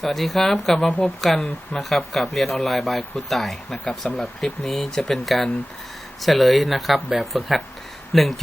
สวัสดีครับกลับมาพบกันนะครับกับเรียนออนไลน์บายครูต่ายนะครับสำหรับคลิปนี้จะเป็นการเฉลยนะครับแบบฝึกหัด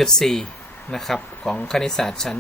1.4 นะครับของคณิตศาสตร์ชั้น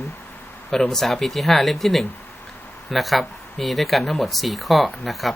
ประถมศึกษาปีที่ 5 เล่มที่1นะครับมีด้วยกันทั้งหมด 4 ข้อนะครับ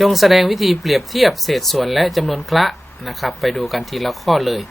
จงแสดงวิธีเปรียบเทียบเศษส่วนและจำนวนคละนะครับไปดูกันทีละข้อเลย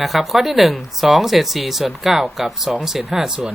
นะครับข้อที่ 1 2 เศษ 4 ส่วน 9 กับ 2 เศษ 5 ส่วน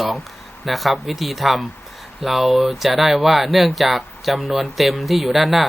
12นะครับวิธีทำ เราจะได้ว่าเนื่องจากจำนวนเต็มที่อยู่ด้านหน้า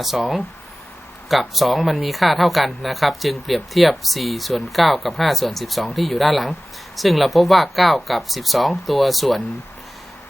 2 กับ 2 มันมีค่าเท่ากันนะครับ จึงเปรียบเทียบ 4 ส่วน 9 กับ 5 ส่วน 12 ที่อยู่ด้านหลัง ซึ่งเราพบว่า 9 กับ 12 ตัวส่วน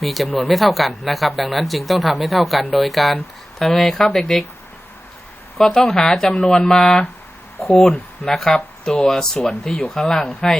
มีจำนวนไม่เท่ากันนะครับ ดังนั้นจึงต้องทำให้เท่ากันโดยการทำยังไงครับเด็กๆ ก็ต้องหาจำนวนมาคูณนะครับ ตัวส่วนที่อยู่ข้างล่างให้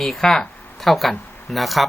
มีค่าเท่ากันนะครับ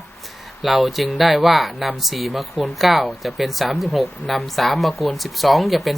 เราจึงได้ว่านำ4มาคูณ 9 จะเป็น 36นำ3มาคูณ 12 จะเป็น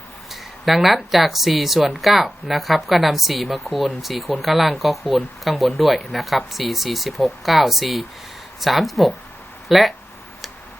36 ดังนั้นจาก 4 ส่วน9นะครับก็นำ4มาคูณ 4 คูณข้างล่างก็คูณข้างบนด้วยนะครับ4 4 16 9 4 36 และ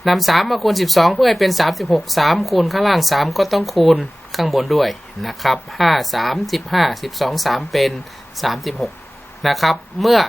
นำ3มาคูณ 12 เพื่อให้เป็น 36 3 คูณข้างล่าง 3 ก็ต้องคูณข้างบนด้วยนะครับ5 3 15 12 3 เป็น 36 นะครับเมื่อ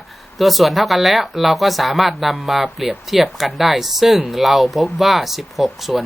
ตัวส่วนเท่ากันแล้วเราก็สามารถนำมาเปรียบเทียบกันได้ ซึ่งเราพบว่า 16 ส่วน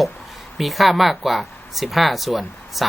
36 มีค่ามากกว่า 15 ส่วน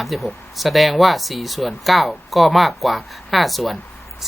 36 แสดงว่า 4 ส่วน 9 ก็มากกว่า 5 ส่วน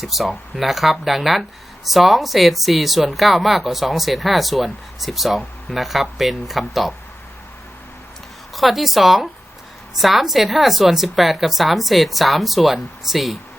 12 นะครับ ดังนั้น 2 เศษ 4 ส่วน 9 มากกว่า 2 เศษ 5 ส่วน 12 นะครับ เป็นคำตอบ ข้อที่ 2 3 เศษ 5 ส่วน 18 กับ 3 เศษ 3 ส่วน 4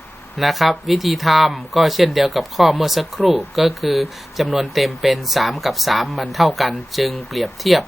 นะครับ วิธีทำก็เช่นเดียวกับข้อเมื่อสักครู่ก็คือจำนวนเต็มเป็น 3 กับ 3 มันเท่ากัน จึงเปรียบเทียบ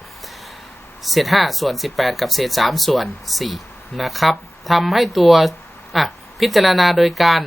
เศษ 5 ส่วน 18 กับเศษ 3 ส่วน 4 นะครับทำให้ตัวอะพิจารณาโดยการ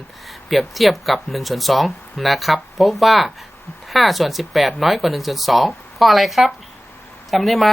เปรียบเทียบกับ1ส่วน2นะครับพบว่า 5 ส่วน 18 น้อยกว่า1ส่วน2เพราะอะไรครับจำได้ไหม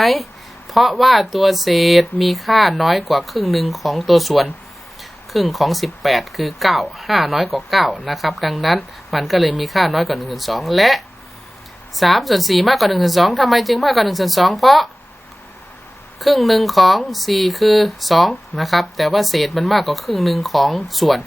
เพราะว่าตัวเศษมีค่าน้อยกว่าครึ่งหนึ่งของตัวส่วน รึ่งของ 18 คือ 9 5 น้อยกว่า 9 นะครับ ดังนั้นมันก็เลยมีค่าน้อยกว่า1ส่วน2และ3ส่วน4มากกว่า1ส่วน2ทำไมจึงมากกว่า1ส่วน2เพราะครึ่งหนึ่งของ 4 คือ 2 นะครับ แต่ว่าเศษมันมากกว่าครึ่งหนึ่งของส่วน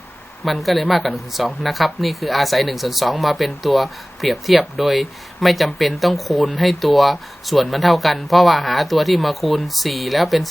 มันก็เลยมากกว่า1ส่วน2นะครับ นี่คืออาศัย1ส่วน2มาเป็นตัวเปรียบเทียบโดยไม่จำเป็นต้องคูณให้ตัวส่วนมันเท่ากัน เพราะว่าหาตัวที่มาคูณ 4 แล้วเป็น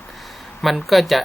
18 มันก็จะ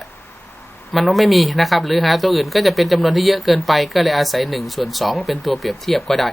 มันก็ไม่มีนะครับ หรือหาตัวอื่นก็จะเป็นจำนวนที่เยอะเกินไปก็เลยอาศัย1ส่วน2 เป็นตัวเปรียบเทียบก็ได้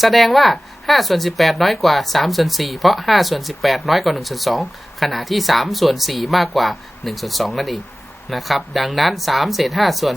แสดงว่า5ส่วน18 น้อยกว่า3ส่วน4เพราะ5ส่วน18 น้อยกว่า1ส่วน2ขณะที่3ส่วน4มากกว่า1ส่วน2นั่นเองนะครับ ดังนั้น 3 เศษ5ส่วน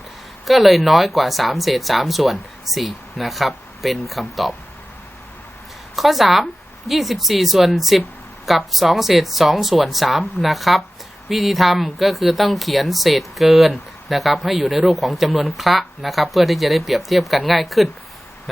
18 ก็เลยน้อยกว่า 3 เศษ3ส่วน4นะครับ เป็นคำตอบ ข้อ 3 24 ส่วน 10 กับ 2 เศษ2ส่วน3นะครับ วิธีทำก็คือต้องเขียนเศษเกินนะครับ ให้อยู่ในรูปของจำนวนคละนะครับ เพื่อที่จะได้เปรียบเทียบกันง่ายขึ้น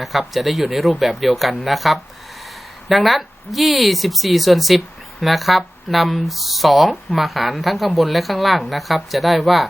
นะครับ จะได้อยู่ในรูปแบบเดียวกันนะครับ ดังนั้น 24ส่วน10นะครับนำ2มาหารทั้งข้างบนและข้างล่างนะครับ จะได้ว่า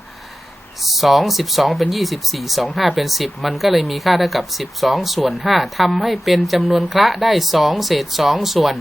2 12 เป็น 24 2 5 เป็น 10 มันก็เลยมีค่าเท่ากับ 12 ส่วน 5ทำให้เป็นจำนวนคละได้ 2 เศษ 2 ส่วน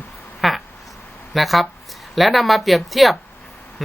5นะครับ แล้วนำมาเปรียบเทียบ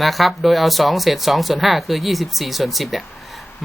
นะครับ โดยเอา 2 เศษ2ส่วน5คือ 24 ส่วน 10 เนี่ย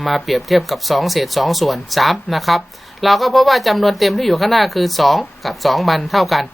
มาเปรียบเทียบกับ 2 เศษ2ส่วน3นะครับ เราก็พบว่าจำนวนเต็มที่อยู่ข้างหน้าคือ 2 กับ 2 มันเท่ากัน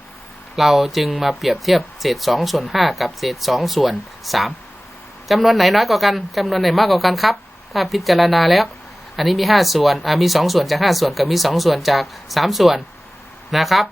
เราจึงมาเปรียบเทียบเศษ2ส่วน5กับเศษ2ส่วน3จำนวนไหนน้อยกว่ากันจำนวนไหนมากกว่ากันครับ ถ้าพิจารณาแล้ว อันนี้มี 5 ส่วนมี 2 ส่วนจาก 5 ส่วนกับมี 2 ส่วนจาก 3 ส่วนนะครับ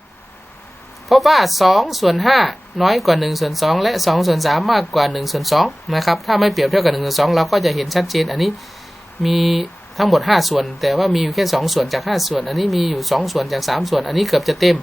พบว่า 2 ส่วน 5 น้อยกว่า 1 ส่วน 2 และ 2 ส่วน 3 มากกว่า 1 ส่วน2นะครับถ้าไม่เปรียบเทียบกับ 1 ส่วน 2 เราก็จะเห็นชัดเจนอันนี้มีทั้งหมด 5 ส่วน แต่ว่ามีอยู่แค่ 2 ส่วนจาก 5 ส่วน อันนี้มีอยู่ 2 ส่วนจาก 3 ส่วน อันนี้เกือบจะเต็ม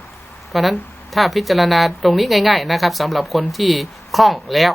เพราะฉะนั้นถ้าพิจารณาตรงนี้ง่าย ๆนะครับสำหรับคนที่คล่องแล้ว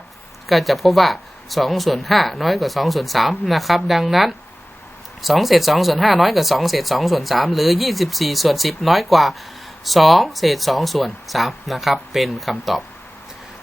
ก็จะพบว่า 2 ส่วน 5 น้อยกว่า 2 ส่วน 3 นะครับ ดังนั้น 2 เศษ 2 ส่วน 5 น้อยกว่า 2 เศษ 2 ส่วน 3 หรือ 24 ส่วน 10 น้อยกว่า 2 เศษ 2 ส่วน 3 นะครับ เป็นคำตอบ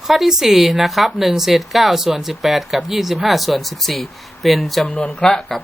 ข้อที่ 4 นะครับ 1 เศษ 9 ส่วน 18 กับ 25 ส่วน 14 เป็นจำนวนคละกับ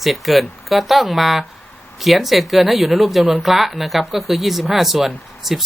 เศษเกิน ก็ต้องมาเขียนเศษเกินให้อยู่ในรูปจำนวนคละนะครับ ก็คือ 25 ส่วน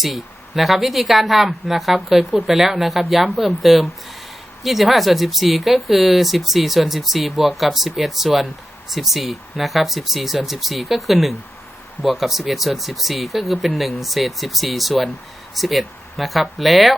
14 นะครับ วิธีการทำนะครับ เคยพูดไปแล้วนะครับ ย้ำเพิ่มเติม 25 ส่วน 14 ก็คือ 14 ส่วน 14 บวกกับ 11 ส่วน 14 นะครับ 14 ส่วน 14 ก็คือ 1 บวกกับ 11 ส่วน 14 ก็คือเป็น 1 เศษ 14 ส่วน 11 นะครับ แล้ว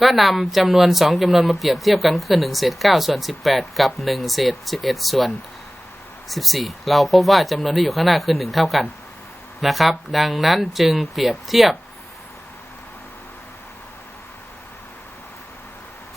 ก็นำจำนวน 2จำนวนมาเปรียบเทียบกันคือ 1 เศษ 9 ส่วน 18 กับ 1 เศษ 11 ส่วน 14 เราพบว่าจำนวนที่อยู่ข้างหน้าคือ 1 เท่ากันนะครับ ดังนั้นจึงเปรียบเทียบ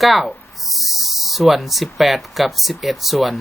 9 ส่วน 18 กับ 11 ส่วน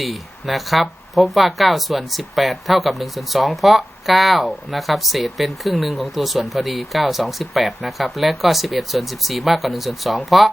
14 นะครับ พบว่า 9 ส่วน 18 เท่ากับ 1 ส่วน 2 เพราะ 9นะครับเศษเป็นครึ่งหนึ่งของตัวส่วนพอดี 9 2 18นะครับและก็ 11ส่วน14 มากกว่า1ส่วน2เพราะ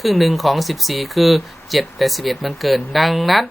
ครึ่งหนึ่งของ 14 คือ 7 แต่ 11 มันเกิน ดังนั้น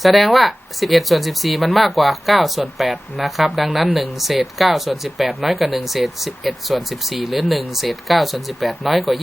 แสดงว่า 11 ส่วน 14 มันมากกว่า 9 ส่วน 8 นะครับ ดังนั้น 1 เศษ 9 ส่วน 18 น้อยกว่า 1 เศษ 11 ส่วน 14 หรือ 1 เศษ 9 ส่วน 18 น้อยกว่า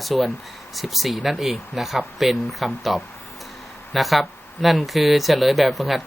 25 ส่วน 14 นั่นเองนะครับ เป็นคำตอบนะครับ นั่นคือเฉลยแบบฝึกหัด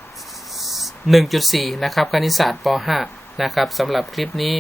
1.4 นะครับคณิตศาสตร์ป .5 นะครับสำหรับคลิปนี้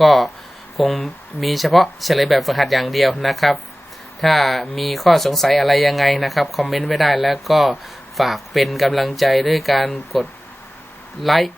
ก็คงมีเฉพาะเฉลยแบบฝึกหัดอย่างเดียวนะครับ ถ้ามีข้อสงสัยอะไรยังไงนะครับคอมเมนต์ไว้ได้แล้วก็ฝากเป็นกำลังใจด้วยการกดไลค์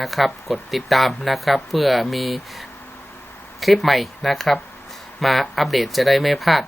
นะครับ กดติดตามนะครับ เพื่อมีคลิปใหม่นะครับ มาอัปเดตจะได้ไม่พลาด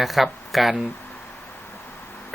นะครับ การ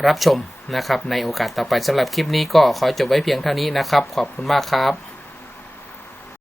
รับชมนะครับในโอกาสต่อไปสำหรับคลิปนี้ก็ขอจบไว้เพียงเท่านี้นะครับ ขอบคุณมากครับ